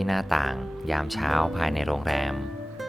ที่หน้าต่าง ยามเช้าภายในโรงแรม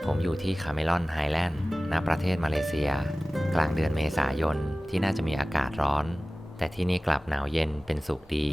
ผมอยู่ที่คาเมลอนไฮแลนด์ณประเทศมาเลเซีย กลางเดือนเมษายนที่น่าจะมีอากาศร้อน แต่ที่นี่กลับหนาวเย็นเป็นสุขดี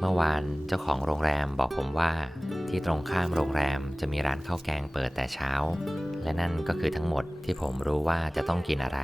เมื่อวานเจ้าของโรงแรมบอกผมว่า ที่ตรงข้ามโรงแรมจะมีร้านข้าวแกงเปิดแต่เช้า และนั่นก็คือทั้งหมดที่ผมรู้ว่าจะต้องกินอะไร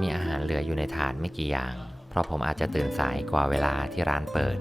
มีอาหารเหลืออยู่ในถาดไม่กี่อย่าง เพราะผมอาจจะตื่นสายกว่าเวลาที่ร้านเปิด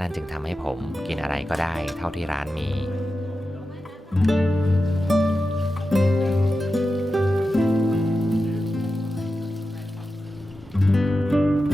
นั่นจึงทำให้ผมกินอะไรก็ได้เท่าที่ร้านมี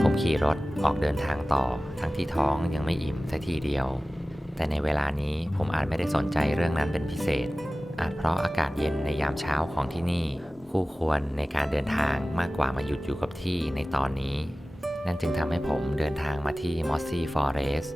ผมขี่รถออกเดินทางต่อ ทั้งที่ท้องยังไม่อิ่มสัทีเดียว แต่ในเวลานี้ผมอาจไม่ได้สนใจเรื่องนั้นเป็นพิเศษ อาจเพราะอากาศเย็นในยามเช้าของที่นี่ คู่ควรในการเดินทางมากกว่ามาหยุดอยู่กับที่ในตอนนี้นั่นจึงทำให้ผมเดินทางมาที่มอสซี่ฟอเรส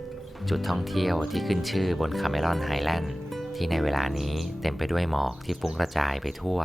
จุดท่องเที่ยวที่ขึ้นชื่อบนคาเมรอนไฮแลนด์ที่ในเวลานี้เต็มไปด้วยหมอกที่ฟุ้งกระจายไปทั่ว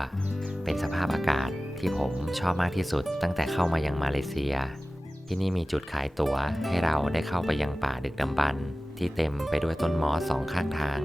เป็นสภาพอากาศที่ผมชอบมากที่สุดตั้งแต่เข้ามายังมาเลเซีย ที่นี่มีจุดขายตั๋วให้เราได้เข้าไปยังป่าดึกดำบรรที่เต็มไปด้วยต้นมอสสองข้างทาง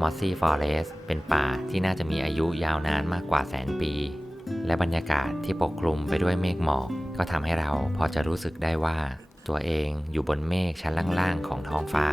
มอสซี่ฟอเรสเป็นป่าที่น่าจะมีอายุยาวนานมากกว่าแสนปี และบรรยากาศที่ปกคลุมไปด้วยเมฆหมอกก็ทำให้เราพอจะรู้สึกได้ว่า ตัวเองอยู่บนเมฆชั้นล่างๆของท้องฟ้า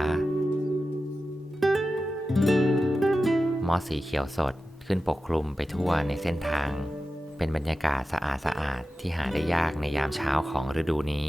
มอสสีเขียวสดขึ้นปกคลุมไปทั่วในเส้นทาง เป็นบรรยากาศสะอาดสะอาดๆที่หาได้ยากในยามเช้าของฤดูนี้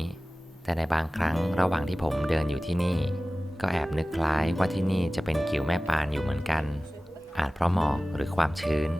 แต่ในบางครั้งระหว่างที่ผมเดินอยู่ที่นี่ ก็แอบนึกคล้ายว่าที่นี่จะเป็นกิ่วแม่ปานอยู่เหมือนกัน อาจเพราะหมอกหรือความชื้น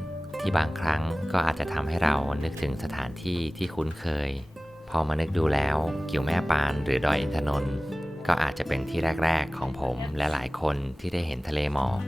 ที่บางครั้งก็อาจจะทำให้เรานึกถึงสถานที่ที่คุ้นเคย พอมานึกดูแล้วกิ่วแม่ปานหรือดอยอินทนนท์ก็อาจจะเป็นที่แรก ๆ ของผมและหลายคนที่ได้เห็นทะเลหมอก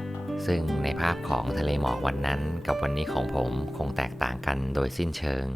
ซึ่งในภาพของทะเลหมอกวันนั้นกับวันนี้ของผมคงแตกต่างกันโดยสิ้นเชิง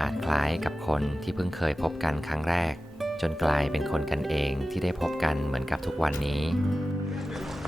อาจคล้ายกับคนที่เพิ่งเคยพบกันครั้งแรก จนกลายเป็นคนกันเองที่ได้พบกันเหมือนกับทุกวันนี้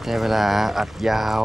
ได้เวลาอัดยาว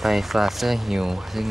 ไปฟลาเซอร์ฮิลซึ่ง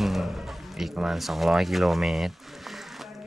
อีกประมาณ 200 กิโลเมตร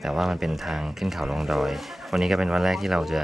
แต่ว่ามันเป็นทางขึ้นเขาลงดอย วันนี้ก็เป็นวันแรกที่เราจะ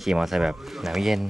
ขี่มอเตอร์ไซค์แบบหนาวเย็น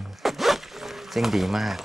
ซึ่งดีมาก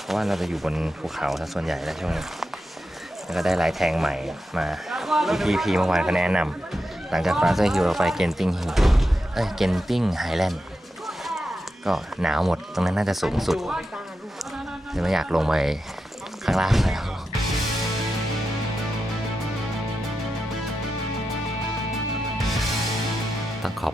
เพราะว่าเราจะอยู่บนภูเขาซะส่วนใหญ่แล้วช่วงนี้แล้วก็ได้ลายแทงใหม่มาพีพีเมื่อวานก็แนะนำหลังจากฟาเซอร์ฮิลเราไปเกนติงฮิลเอ้ยเกนติงไฮแลนด์ก็หนาวหมดตรงนั้นน่าจะสูงสุดเลยไม่อยากลงไปข้างล่างแล้ว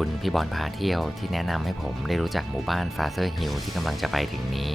คุณพี่บอลพาเที่ยวที่แนะนำให้ผมได้รู้จักหมู่บ้านฟาเซอร์ฮิลที่กำลังจะไปถึงนี้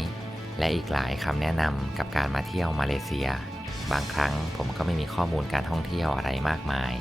และอีกหลายคำแนะนำกับการมาเที่ยวมาเลเซีย บางครั้งผมก็ไม่มีข้อมูลการท่องเที่ยวอะไรมากมาย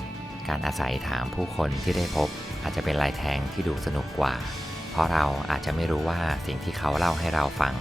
การอาศัยถามผู้คนที่ได้พบ อาจจะเป็นลายแทงที่ดูสนุกกว่า เพราะเราอาจจะไม่รู้ว่าสิ่งที่เขาเล่าให้เราฟัง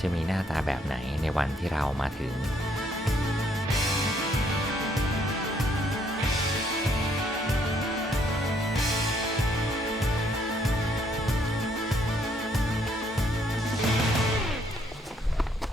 จะมีหน้าตาแบบไหนในวันที่เรามาถึง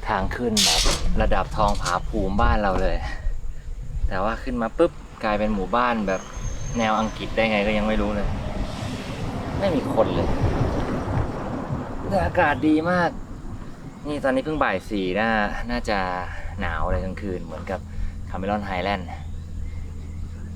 ทางขึ้นแบบระดับทองผาภูมิบ้านเราเลย แต่ว่าขึ้นมาปุ๊บกลายเป็นหมู่บ้านแบบแนวอังกฤษได้ไงก็ยังไม่รู้เลย ไม่มีคนเลยแต่อากาศดีมาก นี่ตอนนี้เพิ่งบ่ายสี่น่าน่าจะหนาวเลยกลางคืนเหมือนกับคาเมรอนไฮแลนด์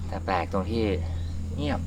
แต่แปลกตรงที่เงียบ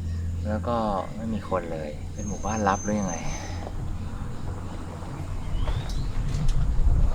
แล้วก็ไม่มีคนเลย เป็นหมู่บ้านลับหรือยังไง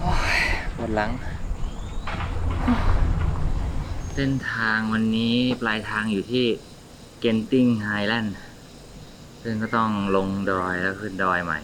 ป วดหลัง เส้นทางวันนี้ปลายทางอยู่ที่เกนติงไฮแลนด์ซึ่งก็ต้องลงดอยแล้วขึ้นดอยใหม่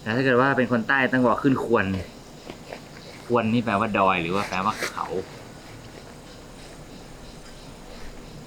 แต่ถ้าเกิดว่าเป็นคนใต้ต้องบอกขึ้นควนควนนี่แปลว่าดอยหรือว่าแปลว่าเขา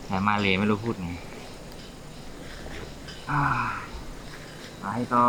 แต่มาเลยไม่รู้พูดไงไปต่อ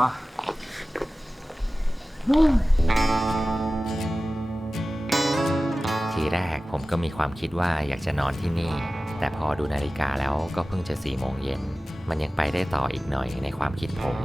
ทีแรกผมก็มีความคิดว่าอยากจะนอนที่นี่ แต่พอดูนาฬิกาแล้วก็เพิ่งจะสี่โมงเย็น มันยังไปได้ต่ออีกหน่อยในความคิดผม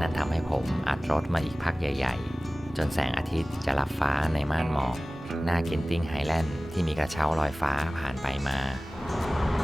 นั่นทำให้ผมอัดรถมาอีกพักใหญ่ ๆ จนแสงอาทิตย์จะลับฟ้าในม่านหมอก หน้าเกนติงไฮแลนด์ที่มีกระเช้าลอยฟ้าผ่านไปมา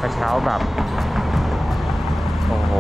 กระเช้าแบบ โอ้โห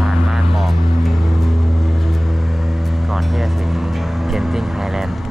ผ่านม่านหมอก ก่อนที่จะถึงเกนติงไฮแลนด์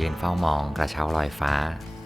ยืนเฝ้ามองกระเช้าลอยฟ้า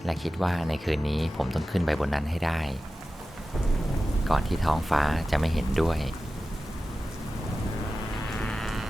และคิดว่าในคืนนี้ผมต้องขึ้นไปบนนั้นให้ได้ ก่อนที่ท้องฟ้าจะไม่เห็นด้วย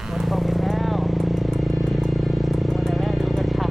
ฝนตกอีกแล้ววันแรกดูกระเช้า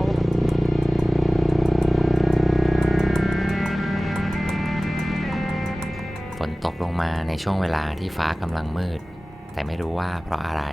ฝนตกลงมาในช่วงเวลาที่ฟ้ากำลังมืด แต่ไม่รู้ว่าเพราะอะไร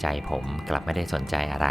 ใจผมกลับไม่ได้สนใจอะไร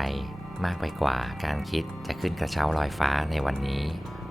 มากไปกว่าการคิดจะขึ้นกระเช้าลอยฟ้าในวันนี้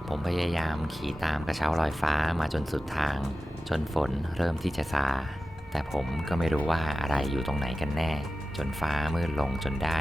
ผมพยายามขี่ตามกระเช้าลอยฟ้ามาจนสุดทาง จนฝนเริ่มที่จะซา แต่ผมก็ไม่รู้ว่าอะไรอยู่ตรงไหนกันแน่ จนฟ้ามืดลงจนได้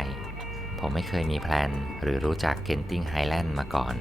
ผมไม่เคยมีแพลนหรือรู้จักเกนติงไฮแลนด์มาก่อน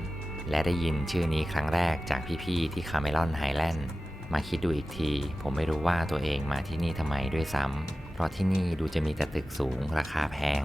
และได้ยินชื่อนี้ครั้งแรกจากพี่ๆที่คาเมลอนไฮแลนด์มาคิดดูอีกที ผมไม่รู้ว่าตัวเองมาที่นี่ทำไมด้วยซ้ำเพราะที่นี่ดูจะมีแต่ตึกสูงราคาแพง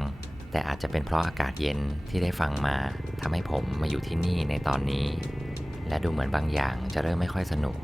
แต่อาจจะเป็นเพราะอากาศเย็นที่ได้ฟังมาทำให้ผมมาอยู่ที่นี่ในตอนนี้ และดูเหมือนบางอย่างจะเริ่มไม่ค่อยสนุก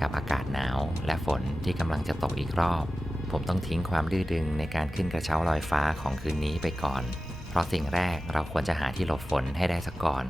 กับอากาศหนาวและฝนที่กำลังจะตกอีกรอบ ผมต้องทิ้งความดื้อดึงในการขึ้นกระเช้าลอยฟ้าของคืนนี้ไปก่อน เพราะสิ่งแรกเราควรจะหาที่หลบฝนให้ได้สักก่อน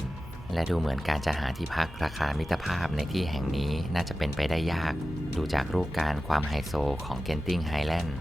และดูเหมือนการจะหาที่พักราคามิตรภาพในที่แห่งนี้น่าจะเป็นไปได้ยาก ดูจากรูปการความไฮโซของเกนติงไฮแลนด์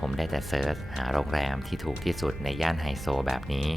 ผมได้แต่เซิร์ชหาโรงแรมที่ถูกที่สุดในย่านไฮโซแบบนี้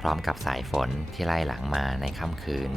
พร้อมกับสายฝนที่ไล่หลังมาในค่ำคืน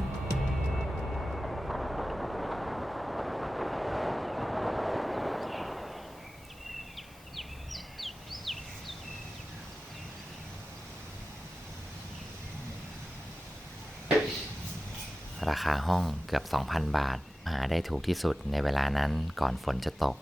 ราคาห้องเกือบ 2,000 บาท หาได้ถูกที่สุดในเวลานั้นก่อนฝนจะตก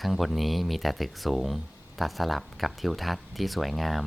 ข้างบนนี้มีแต่ตึกสูง ตัดสลับกับทิวทัศน์ที่สวยงาม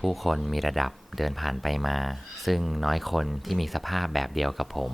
ผู้คนมีระดับเดินผ่านไปมา ซึ่งน้อยคนที่มีสภาพแบบเดียวกับผม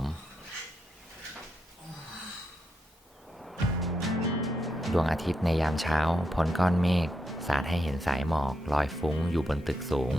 ดวงอาทิตย์ในยามเช้าพ้นก้อนเมฆสาดให้เห็นสายหมอกลอยฟุ้งอยู่บนตึกสูง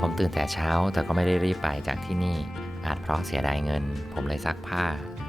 ผมตื่นแต่เช้าแต่ก็ไม่ได้รีบไปจากที่นี่ อาจเพราะเสียดายเงิน ผมเลยซักผ้า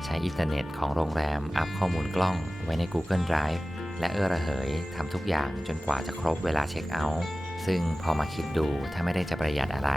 ใช้อินเทอร์เน็ตของโรงแรมอัพข้อมูลกล้องไว้ใน Google Drive และเออระเหยทำทุกอย่างจนกว่าจะครบเวลาเช็คเอาท์ซึ่งพอมาคิดดูถ้าไม่ได้จะประหยัดอะไร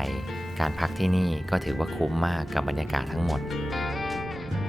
การพักที่นี่ก็ถือว่าคุ้มมากกับบรรยากาศทั้งหมด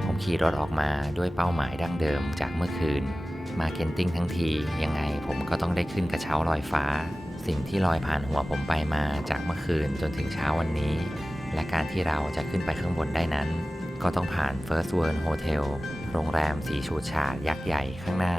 ผมขี่รถออกมาด้วยเป้าหมายดั้งเดิมจากเมื่อคืน มาเกนติ้งทั้งทียังไงผมก็ต้องได้ขึ้นกระเช้าลอยฟ้า สิ่งที่ลอยผ่านหัวผมไปมาจากเมื่อคืนจนถึงเช้าวันนี้ และการที่เราจะขึ้นไปข้างบนได้นั้น ก็ต้องผ่าน First World Hotel โรงแรมสีชูชาดยักษ์ใหญ่ข้างหน้า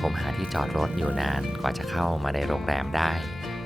ผมหาที่จอดรถอยู่นานกว่าจะเข้ามาในโรงแรมได้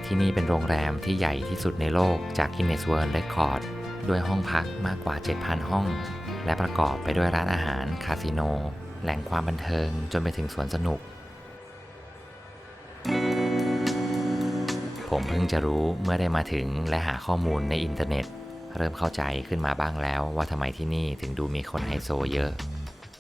ที่นี่เป็นโรงแรมที่ใหญ่ที่สุดในโลกจาก Guinness World Record ด้วยห้องพักมากกว่า 7,000 ห้อง และประกอบไปด้วยร้านอาหาร คาสิโน แหล่งความบันเทิงจนไปถึงสวนสนุก ผมเพิ่งจะรู้เมื่อได้มาถึงและหาข้อมูลในอินเทอร์เน็ต เริ่มเข้าใจขึ้นมาบ้างแล้วว่าทำไมที่นี่ถึงดูมีคนไฮโซเยอะ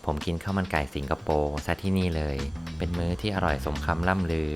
ผมกินข้าวมันไก่สิงคโปร์ซะที่นี่เลย เป็นมื้อที่อร่อยสมคำล่ำลือ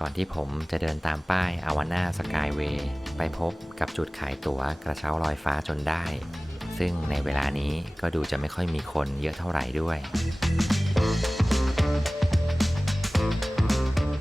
ก่อนที่ผมจะเดินตามป้ายอาวาน่าสกายเวย์ไปพบกับจุดขายตั๋วกระเช้าลอยฟ้าจนได้ ซึ่งในเวลานี้ก็ดูจะไม่ค่อยมีคนเยอะเท่าไหร่ด้วย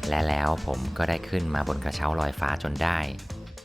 และแล้วผมก็ได้ขึ้นมาบนกระเช้าลอยฟ้าจนได้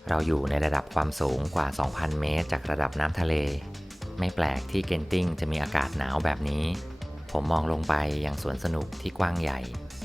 เราอยู่ในระดับความสูงกว่า 2,000 เมตร จากระดับน้ำทะเล ไม่แปลกที่เกนติงจะมีอากาศหนาวแบบนี้ ผมมองลงไปยังสวนสนุกที่กว้างใหญ่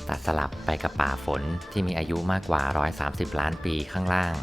ตัดสลับไปกับป่าฝนที่มีอายุมากกว่า 130 ล้านปีข้างล่าง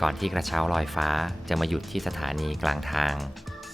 ก่อนที่กระเช้าลอยฟ้าจะมาหยุดที่สถานีกลางทาง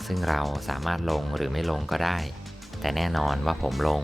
ซึ่งเราสามารถลงหรือไม่ลงก็ได้ แต่แน่นอนว่าผมลง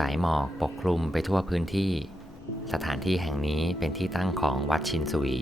สายหมอกปกคลุมไปทั่วพื้นที่ สถานที่แห่งนี้เป็นที่ตั้งของวัดชินสวี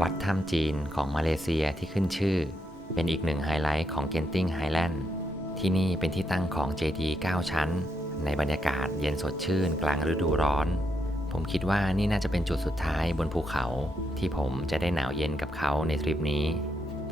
วัดถ้ำจีนของมาเลเซียที่ขึ้นชื่อ เป็นอีกหนึ่งไฮไลท์ของเกนติงไฮแลนด์ที่นี่เป็นที่ตั้งของเจดีย์9ชั้น ในบรรยากาศเย็นสดชื่นกลางฤดูร้อน ผมคิดว่านี่น่าจะเป็นจุดสุดท้ายบนภูเขา ที่ผมจะได้หนาวเย็นกับเขาในทริปนี้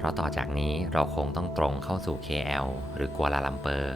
เพราะต่อจากนี้เราคงต้องตรงเข้าสู่ KL หรือกัวลาลัมเปอร์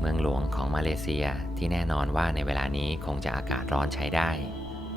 เมืองหลวงของมาเลเซียที่แน่นอนว่าในเวลานี้คงจะอากาศร้อนใช้ได้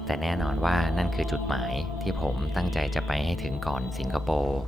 แต่แน่นอนว่านั่นคือจุดหมายที่ผมตั้งใจจะไปให้ถึงก่อนสิงคโปร์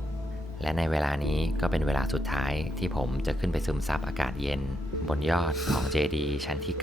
และในเวลานี้ก็เป็นเวลาสุดท้ายที่ผมจะขึ้นไปซึมซับอากาศเย็น บนยอดของเจดีชั้นที่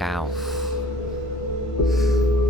9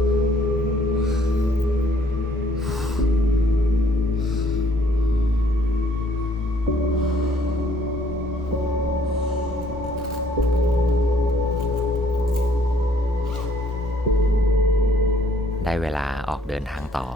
เดินทางต่อ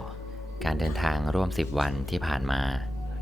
การเดินทางร่วม 10 วันที่ผ่านมา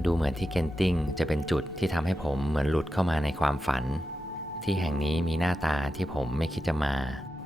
ดูเหมือนที่เกนติงจะเป็นจุดที่ทำให้ผมเหมือนหลุดเข้ามาในความฝัน ที่แห่งนี้มีหน้าตาที่ผมไม่คิดจะมา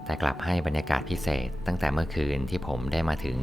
แต่กลับให้บรรยากาศพิเศษตั้งแต่เมื่อคืนที่ผมได้มาถึง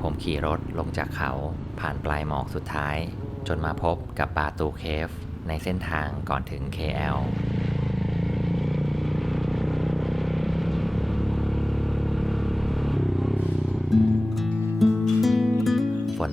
ผมขี่รถลงจากเขาผ่านปลายหมอกสุดท้าย จนมาพบกับบาตูเคฟ ในเส้นทางก่อนถึง KL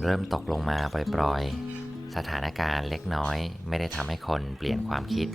เริ่มตกลงมาปล่อยๆ สถานการณ์เล็กน้อย ไม่ได้ทำให้คนเปลี่ยนความคิด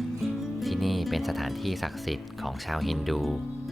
ที่นี่เป็นสถานที่ศักดิ์สิทธิ์ของชาวฮินดู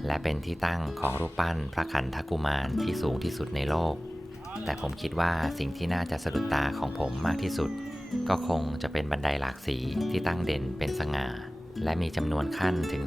และเป็นที่ตั้งของรูปปั้นพระขันธกุมารที่สูงที่สุดในโลก แต่ผมคิดว่าสิ่งที่น่าจะสะดุดตาของผมมากที่สุด ก็คงจะเป็นบันไดหลากสีที่ตั้งเด่นเป็นสง่า และมีจำนวนขั้นถึง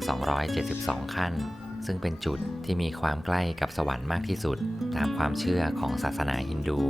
272 ขั้นซึ่งเป็นจุดที่มีความใกล้กับสวรรค์มากที่สุด ตามความเชื่อของศาสนาฮินดู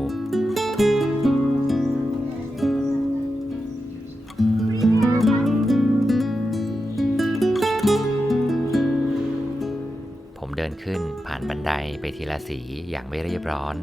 ดไปทีละสีอย่างไม่รีบร้อน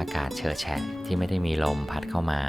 อากาศเชอะแฉะที่ไม่ได้มีลมพัดเข้ามา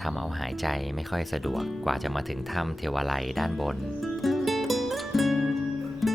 ทำเอาหายใจไม่ค่อยสะดวกกว่าจะมาถึงถ้ำเทวาลัยด้านบน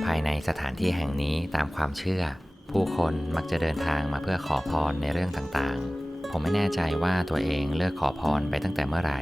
ภายในสถานที่แห่งนี้ตามความเชื่อ ผู้คนมักจะเดินทางมาเพื่อขอพรในเรื่องต่างๆ ผมไม่แน่ใจว่าตัวเองเลิกขอพรไปตั้งแต่เมื่อไหร่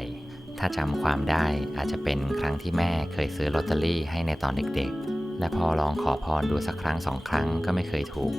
ถ้าจำความได้อาจจะเป็นครั้งที่แม่เคยซื้อลอตเตอรี่ให้ในตอนเด็กๆ และพอลองขอพรดูสักครั้งสองครั้งก็ไม่เคยถูก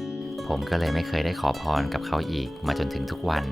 ผมก็เลยไม่เคยได้ขอพรกับเขาอีกมาจนถึงทุกวัน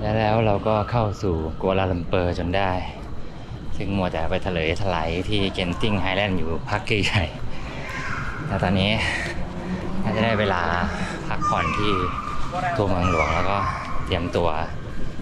และแล้วเราก็เข้าสู่กัวลาลัมเปอร์จนได้ ซึ่งมัวแต่ไปทะเลทลายที่เกนติงไฮแลนด์อยู่พักใหญ่ๆแล้วตอนนี้น่าจะได้เวลาพักผ่อนที่ตัวเมืองหลวงแล้วก็เตรียมตัว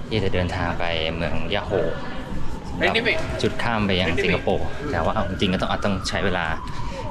ที่จะเดินทางไปเมืองยะโฮสำหรับจุดข้ามไปยังสิงคโปร์แต่ว่าเอาจริงๆก็ต้องอาจต้องใช้เวลา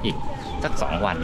อีกสักสองวัน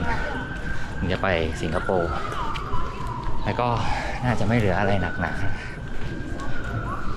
ถึงจะไปสิงคโปร์แล้วก็น่าจะไม่เหลืออะไรหนักหนา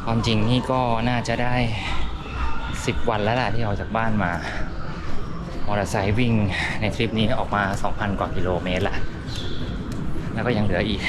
ความจริงนี่ก็น่าจะได้ 10 วันแล้วแหละที่ออกจากบ้านมามอเตอร์ไซค์วิ่งในทริปนี้ออกมา 2,000 กว่ากิโลเมตรละแล้วก็ยังเหลืออีก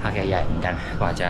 ภาคใหญ่ๆเหมือนกันกว่าจะ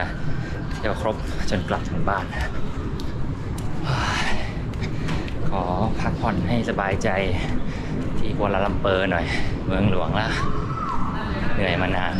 เที่ยวครบจนกลับถึงบ้าน ขอพักผ่อนให้สบายใจที่กัวลาลัมเปอร์หน่อย เมืองหลวงละเหนื่อยมานาน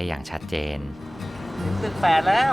ได้อย่างชัดเจน ถึงตึกแปดแล้ว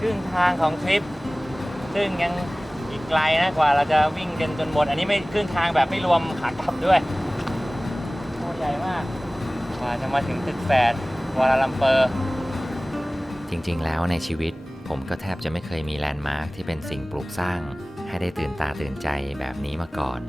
ครึ่งทางของทริป ซึ่งยังอีกไกลนะกว่าเราจะวิ่งกันจนหมด อันนี้ไม่ครึ่งทางแบบไม่รวมขากลับด้วยโคตรใหญ่มาก กว่าจะมาถึงตึกแปดวาลาลัมเปอร์ จริงๆ แล้วในชีวิต ผมก็แทบจะไม่เคยมีแลนด์มาร์คที่เป็นสิ่งปลูกสร้าง ให้ได้ตื่นตาตื่นใจแบบนี้มาก่อน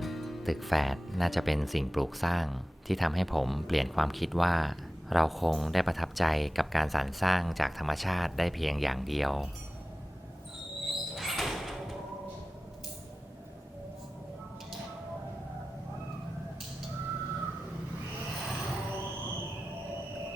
ตึกแฝดน่าจะเป็นสิ่งปลูกสร้าง ที่ทำให้ผมเปลี่ยนความคิดว่า เราคงได้ประทับใจกับการสรรสร้างจากธรรมชาติได้เพียงอย่างเดียว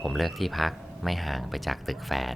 ผมเลือกที่พักไม่ห่างไปจากตึกแฝด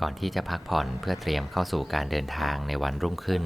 ก่อนที่จะพักผ่อนเพื่อเตรียมเข้าสู่การเดินทางในวันรุ่งขึ้น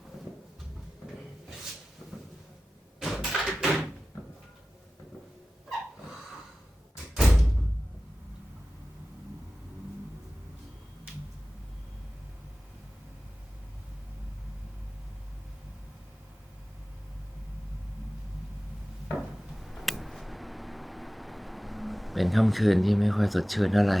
เป็น คืนที่ไม่ค่อยสดชื่นเท่าไหร่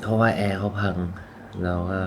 เพราะว่าแอร์เขาพัง เราก็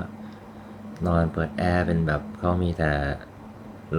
นอนเปิดแอร์เป็นแบบเขามีแต่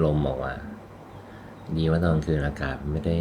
ลมออกมาดีว่าตอนคืนอากาศไม่ได้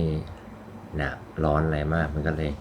หนักร้อนอะไรมาก มันก็เลย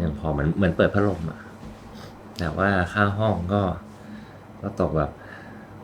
ยังพอเหมือนเหมือนเปิดพัดลมอะแต่ว่าค่าห้องก็ก็ตกแบบ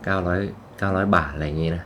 เก้าร้อยเก้าร้อยบาทอะไรอย่างงี้นะ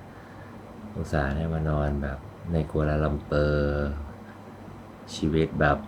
อุตส่าห์ได้มานอนแบบในกัวลาลัมเปอร์ชีวิตแบบ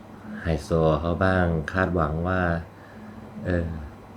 ไฮโซเขาบ้างคาดหวังว่า เออ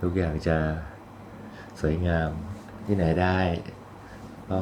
ทุกอย่างจะสวยงามที่ไหนได้ ก็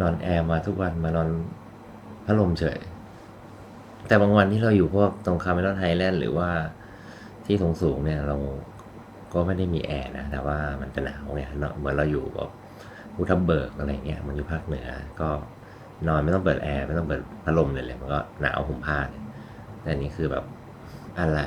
นอนแอร์มาทุกวันมานอนพัดลมเฉย แต่บางวันที่เราอยู่พวกตรงคาเมรอนไฮแลนด์หรือว่าที่สูงสูงเนี่ยเราก็ไม่ได้มีแอร์นะ แต่ว่ามันจะหนาวไงเนอะเหมือนเราอยู่แบบภูทับเบิกอะไรเงี้ยมันอยู่ภาคเหนือ ก็นอนไม่ต้องเปิดแอร์ไม่ต้องเปิดพัดลมเลยเลยมันก็หนาวห่มผ้าเลย แต่อันนี้คือแบบอะไร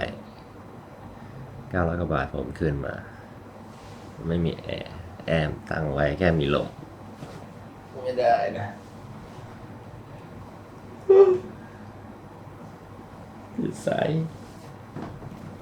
เก้าร้อยกว่าบาทผมคืนมา ไม่มีแอร์แอร์ตั้งไว้แค่มีลมไม่ได้นะติดสาย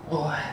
โอ้ย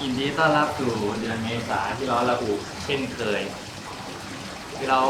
ยินดีต้อนรับสู่เดือนเมษาที่ร้อนระอุเช่นเคยคือเรา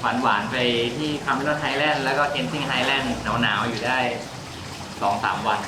หวานหวานๆไปที่คาเมรอนไฮแลนด์แล้วก็เคนซิงไฮแลนด์หนาวๆอยู่ได้สองสามวัน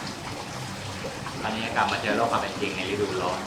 ตอนนี้กลับมาเจอโลกความเป็นจริงในฤดูร้อน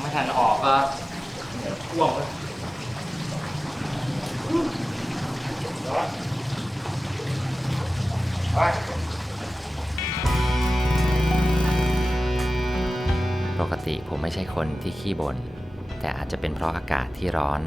ไม่ทันออกก็เหนื่อยท่วมเลยร้อนไปปกติผมไม่ใช่คนที่ขี้บน่น แต่อาจจะเป็นเพราะอากาศที่ร้อน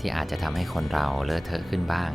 ที่อาจจะทำให้คนเราเลอะเทอะขึ้นบ้าง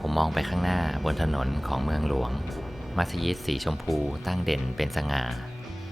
ผมมองไปข้างหน้าบนถนนของเมืองหลวง มัสยิดสีชมพูตั้งเด่นเป็นสง่า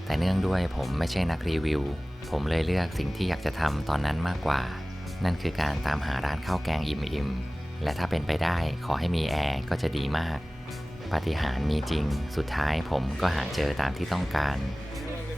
แต่เนื่องด้วยผมไม่ใช่นักรีวิว ผมเลยเลือกสิ่งที่อยากจะทำตอนนั้นมากกว่า นั่นคือการตามหาร้านข้าวแกงอิ่มๆ และถ้าเป็นไปได้ขอให้มีแอร์ก็จะดีมาก ปาฏิหาริย์มีจริง สุดท้ายผมก็หาเจอตามที่ต้องการ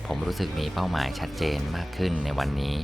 ผมรู้สึกมีเป้าหมายชัดเจนมากขึ้นในวันนี้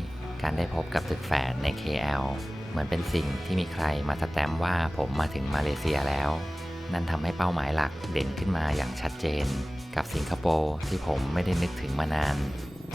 การได้พบกับตึกแฝดใน KL เหมือนเป็นสิ่งที่มีใครมาสแตมป์ว่าผมมาถึงมาเลเซียแล้ว นั่นทำให้เป้าหมายหลักเด่นขึ้นมาอย่างชัดเจน กับสิงคโปร์ที่ผมไม่ได้นึกถึงมานาน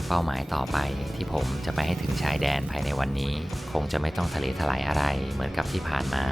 เป้าหมายต่อไปที่ผมจะไปให้ถึงชายแดนภายในวันนี้ คงจะไม่ต้องทะเลทลายอะไรเหมือนกับที่ผ่านมา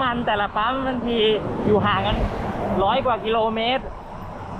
มน้ำมันแต่ละปั๊มบางทีอยู่ห่างกันร้อยกว่ากิโลเมตร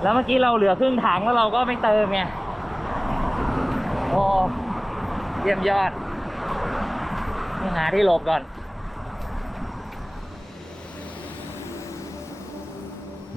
แล้วเมื่อกี้เราเหลือครึ่งถังแล้วเราก็ไม่เติมไงโอ้เยี่ยมยอดหาที่หลบก่อน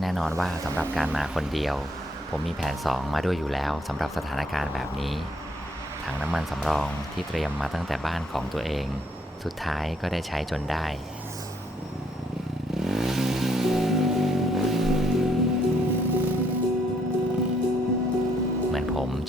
แน่นอนว่าสำหรับการมาคนเดียว ผมมีแผน 2 มาด้วยอยู่แล้วสำหรับสถานการณ์แบบนี้ ถังน้ำมันสำรองที่เตรียมมาตั้งแต่บ้านของตัวเอง สุดท้ายก็ได้ใช้จนได้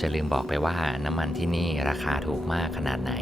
จะลืมบอกไปว่าน้ำมันที่นี่ราคาถูกมากขนาดไหน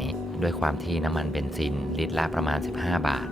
ด้วยความที่น้ำมันเบนซินลิตรละประมาณ 15 บาท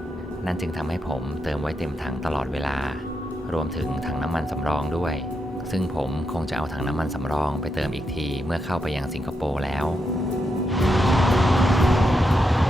นั่นจึงทำให้ผมเติมไว้เต็มถังตลอดเวลา รวมถึงถังน้ำมันสำรองด้วย ซึ่งผมคงจะเอาถังน้ำมันสำรองไปเติมอีกทีเมื่อเข้าไปยังสิงคโปร์แล้ว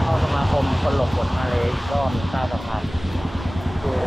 เข้าสมาคมคนหลบกฎมาเลยก็มีใต้สะพานคือ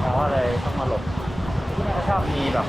เราก็เลยต้องมาหลบที่นี่เขา ชอบมีแบบ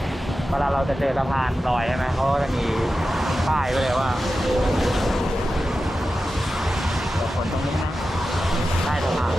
เวลาเราจะเจอสะพานลอยใช่ไหมเขาก็จะมีป้ายไว้เลยว่าคนตรงนี้นะใต้สะพาน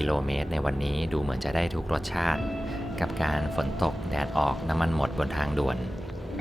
กิโลเมตรในวันนี้ดูเหมือนจะได้ทุกรสชาติ กับการฝนตกแดดออกน้ำมันหมดบนทางด่วน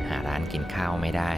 หาร้านกินข้าวไม่ได้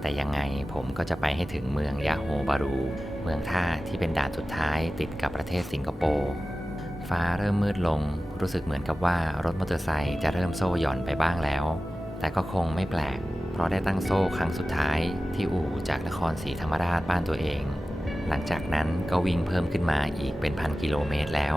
แต่ยังไงผมก็จะไปให้ถึงเมืองยาโฮบารู เมืองท่าที่เป็นด่านสุดท้ายติดกับประเทศสิงคโปร์ฟ้าเริ่มมืดลง รู้สึกเหมือนกับว่ารถมอเตอร์ไซค์จะเริ่มโซ่หย่อนไปบ้างแล้ว แต่ก็คงไม่แปลก เพราะได้ตั้งโซ่ครั้งสุดท้ายที่อู่จากนครศรีธรรมราชบ้านตัวเอง หลังจากนั้นก็วิ่งเพิ่มขึ้นมาอีกเป็นพันกิโลเมตรแล้ว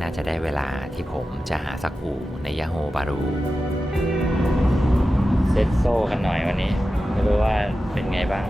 น่าจะได้เวลาที่ผมจะหาสักอู่ในยาโฮบารูเซ็ตโซ่กันหน่อยวันนี้ ไม่รู้ว่าเป็นไงบ้าง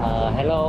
เอ่อ hello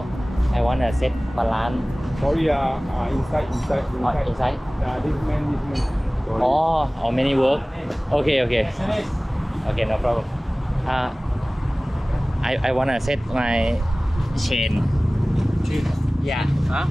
I want a set balance Sorry, uh, uh, inside, inside, oh, inside. inside Uh, this man, this man. Sorry. อ๋อ how many work โอเคโอเคโอเค no problem uh, I I wanna set my chain Cheap. Yeah. Huh?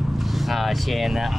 Uh, Chen. Yeah.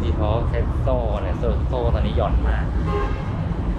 ที่เขาเซ็ตโซ่เนี่ยโซ่โซ่ตอนนี้หย่อนมา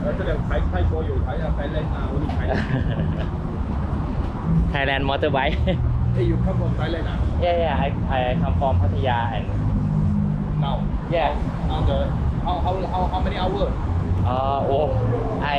แล้วจะเรียกใครใครโชว์อยู่ใครใครเล่นเอาใคร Thailand motorbike. Hey, you come from Thailand? Now? Yeah, yeah. I I come from Pattaya and. Now. Yeah. Now the how how how how many hours? Uh, oh, I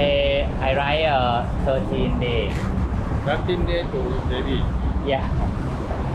I ride uh 13 days. 13 days to Delhi. Yeah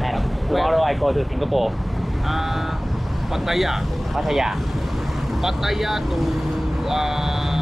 and tomorrow I go to Singapore Uh, Pattaya. พัทยา Pattaya to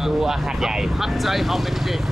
ดู uh, อาหาดใหญ่ Hat Chai, how many days?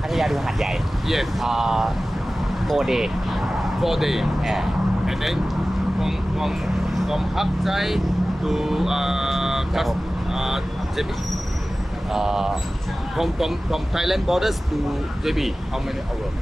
พัทยาดูหาดใหญ่ Yes, อ่าโกเดย์ four days. แ And then from from from Hat Chai to uh, Kas- uh JB. เอ่อ From from from Thailand borders to JB, how many hours?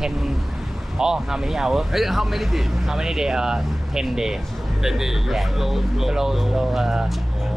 10อ๋ อ how many hour Hey, how many days? how many day เอ่อ10 day Ten days. You Yeah. slow, slow, slow slow เอ่อ Oh.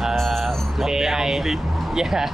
เอ่อ today Not I down, sleep. yeah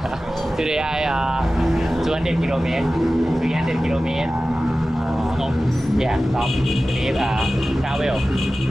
today I uh 200 kilometer 300 kilometer uh, Stop. yeah stop today uh travel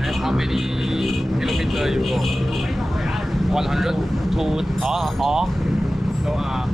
And how many kilometer you go? 100. to อ๋ออ๋อ No, uh,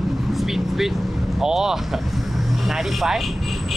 speed, speed. อ๋อ 95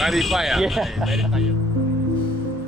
95 ah. Yeah. Very tired.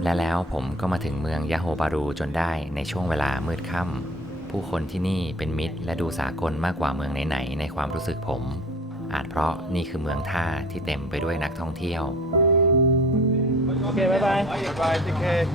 และแล้วผมก็มาถึงเมืองยาโฮบารูจนได้ในช่วงเวลามืดค่ำผู้คนที่นี่เป็นมิตรและดูสากลมากกว่าเมืองไหนๆในความรู้สึกผม อาจเพราะนี่คือเมืองท่าที่เต็มไปด้วยนักท่องเที่ยวโอเคบายบาย Bye bye, take care.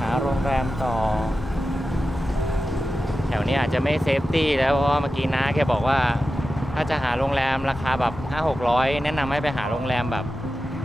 หาโรงแรมต่อ แถวนี้อาจจะไม่เซฟตี้แล้วเพราะว่าเมื่อกี้น้าแกบอกว่า ถ้าจะหาโรงแรมราคาแบบห้าหกร้อยแนะนำให้ไปหาโรงแรมแบบ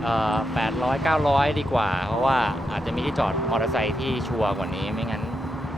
เอ่อแปดร้อยเก้าร้อยดีกว่า เพราะว่าอาจจะมีที่จอดมอเตอร์ไซค์ที่ชัวร์กว่านี้ไม่งั้น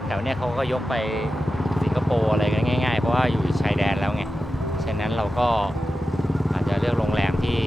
แถวเนี้ยเขาก็ยกไปสิงคโปร์อะไรกันง่าย ๆ เพราะว่าอยู่ชายแดนแล้วไง ฉะนั้นเราก็อาจจะเลือกโรงแรมที่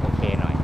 โอเคหน่อย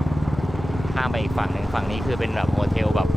ข้ามไปอีกฝั่งหนึ่งฝั่งนี้คือเป็นแบบโฮเทลแบบ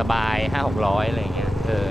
สบายๆห้าหกร้อยอะไรเงี้ยเออ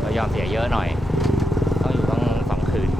เรายอมเสียเยอะหน่อย ต้องอยู่ต้องสองคืน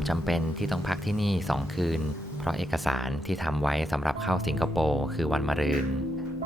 ผมจำเป็นที่ต้องพักที่นี่ 2 คืน เพราะเอกสารที่ทำไว้สำหรับเข้าสิงคโปร์คือวันมะรืน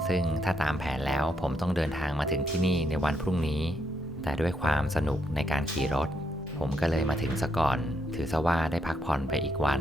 ซึ่งถ้าตามแผนแล้วผมต้องเดินทางมาถึงที่นี่ในวันพรุ่งนี้ แต่ด้วยความสนุกในการขี่รถ ผมก็เลยมาถึงซะก่อน ถือซะว่าได้พักผ่อนไปอีกวัน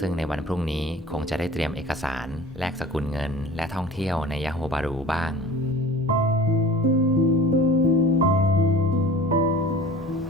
ซึ่งในวันพรุ่งนี้คงจะได้เตรียมเอกสาร แลกสกุลเงิน และท่องเที่ยวในยาโฮบารูบ้าง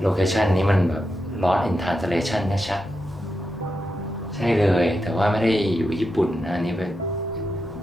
โลเคชันนี้มันแบบ lost in translation นะชัดใช่เลย แต่ว่าไม่ได้อยู่ญี่ปุ่นนะอันนี้เป็น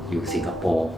อยู่สิงคโปร์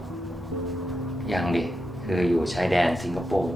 ยังดิคืออยู่ชายแดนสิงคโปร์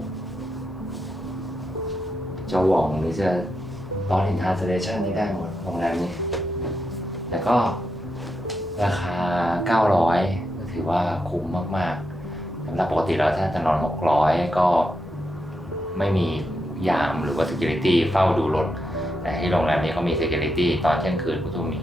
จะหว่องหรือจะ lost in translation นี่ได้หมดโรงแรมนี้แต่ก็ราคา 900 ก็ถือว่าคุ้มมากๆสำหรับปกติแล้วถ้าจะนอน 600 ก็ไม่มียามหรือว่า security เฝ้าดูรถ แต่ที่โรงแรมนี้เขามี security ตอนเที่ยงคืนก็ต้องมี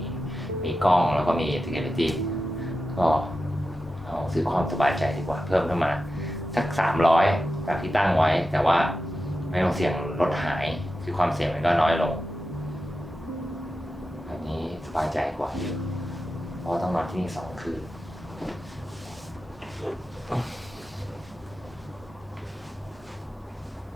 มีกล้องแล้วก็มี security ก็เอาซื้อความสบายใจดีกว่าเพิ่มขึ้นมา สัก300จากที่ตั้งไว้ แต่ว่าไม่ต้องเสี่ยงรถหายคือความเสี่ยงมันก็น้อยลงแบบนี้สบายใจกว่าเยอะเพราะต้องนอนที่นี่สองคืน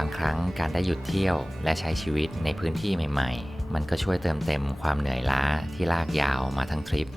างครั้งการได้หยุดเที่ยวและใช้ชีวิตในพื้นที่ใหม่ ๆ มันก็ช่วยเติมเต็มความเหนื่อยล้าที่ลากยาวมาทั้งทริป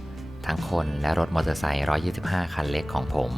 ทั้งคนและรถมอเตอร์ไซค์ 125 คันเล็กของผม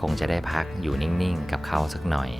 คงจะได้พักอยู่นิ่งๆ กับเขาสักหน่อย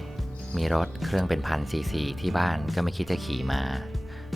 มีรถเครื่องเป็นพันซีซีที่บ้านก็ไม่คิดจะขี่มา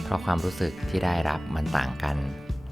เพราะความรู้สึกที่ได้รับมันต่างกัน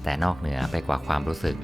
แต่นอกเหนือไปกว่าความรู้สึก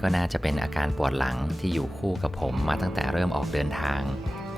ก็น่าจะเป็นอาการปวดหลังที่อยู่คู่กับผมมาตั้งแต่เริ่มออกเดินทาง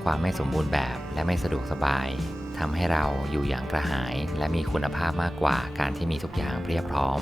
ความไม่สมบูรณ์แบบและไม่สะดวกสบาย ทำให้เราอยู่อย่างกระหาย และมีคุณภาพมากกว่าการที่มีทุกอย่างเรียบพร้อม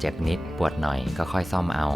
เจ็บนิดปวดหน่อยก็ค่อยซ่อมเอา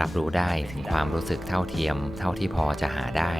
รับรู้ได้ถึงความรู้สึกเท่าเทียม เท่าที่พอจะหาได้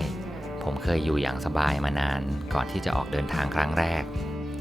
ผมเคยอยู่อย่างสบายมานาน ก่อนที่จะออกเดินทางครั้งแรก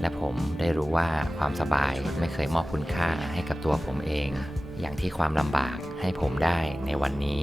และผมได้รู้ว่าความสบายไม่เคยมอบคุณค่าให้กับตัวผมเอง อย่างที่ความลำบากให้ผมได้ในวันนี้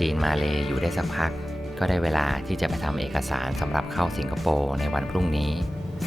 จีนมาเลยอยู่ได้สักพัก ก็ได้เวลาที่จะไปทำเอกสารสำหรับเข้าสิงคโปร์ในวันพรุ่งนี้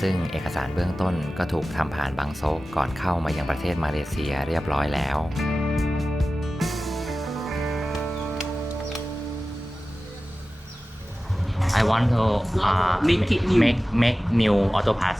ซึ่งเอกสารเบื้องต้นก็ถูกทำผ่านบางโซกก่อนเข้ามายังประเทศมาเลเซียเรียบร้อยแล้ว I want to uh, Make it new. make make new auto pass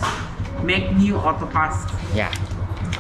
make new auto pass yeah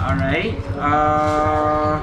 alright uh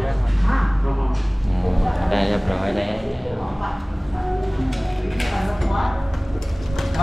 ได้เรียบร้อยแล้ว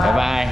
บ๊ายบาย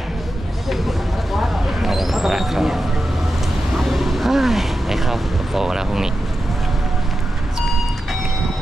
เฮ้ยได้เข้าสิงคโปร์แล้วพรุ่งนี้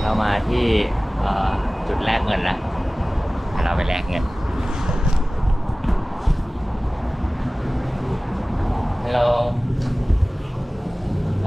เรามาที่เอ่อจุดแลกเงินแล้วเราไปแลกเงิน Hello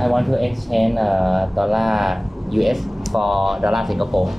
I want to exchange uh, dollar US for dollar Singapore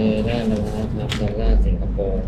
อเคได้แล้วนะครับดอลลาร์สิงคโปร์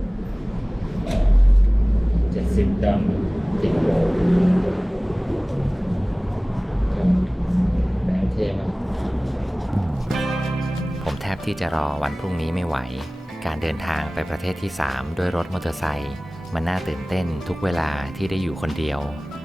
เจ็ดสิบดอลสิงคโปร์แบงค์เทมาผมแทบที่จะรอวันพรุ่งนี้ไม่ไหว การเดินทางไปประเทศที่ 3 ด้วยรถมอเตอร์ไซค์มันน่าตื่นเต้นทุกเวลาที่ได้อยู่คนเดียว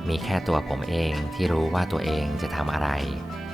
มีแค่ตัวผมเองที่รู้ว่าตัวเองจะทำอะไร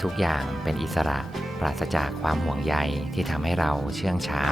ทุกอย่างเป็นอิสระ ราศจากความห่วงใยที่ทำให้เราเชื่องช้า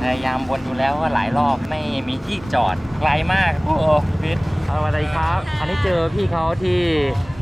พยายามวนอยู่แล้วว่าหลายรอบไม่มีที่จอดไกลมาก โอ้พิษสวัสดีครับ อันนี้เจอพี่เขาที่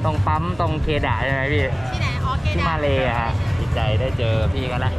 ตรงปั๊มตรงเคดะใช่ไหมพี่ ที่ไหนออเกที่มาเลยอะฮะดีใจได้เจอพี่กันละ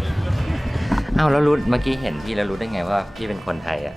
อ้าวแล้วรู้เมื่อกี้เห็นพี่แล้วรู้ได้ไงว่าพี่เป็นคนไทยอะ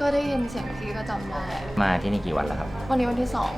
ก็ได้ยินเสียงพี่ก็จำได้ มาที่นี่กี่วันแล้วครับวันนี้วันที่สอง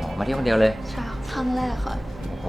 อ๋อมาเที่ยวคนเดียวเลย ใช่ครั้งแรกค่ะ โอ้โห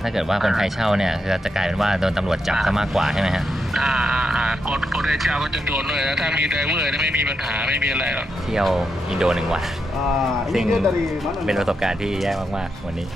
ถ้าเกิดว่าคนไทยเช่าเนี่ยจะจะกลายเป็นว่าโดนตำรวจจับซะมากกว่าใช่ไหมฮะ อ่าอ่าอ่ากดกดไอ้เจ้าก็จะโดนด้วยแล้วถ้ามีไดเวอร์นี่ไม่มีปัญหาไม่มีอะไรหรอก เที่ยวอินโดหนึ่งวัน Ah, Sing- ini dia dari mana? เป็นประสบการณ์ที่แย่มากๆวันนี้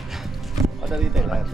Oh, dari Thailand.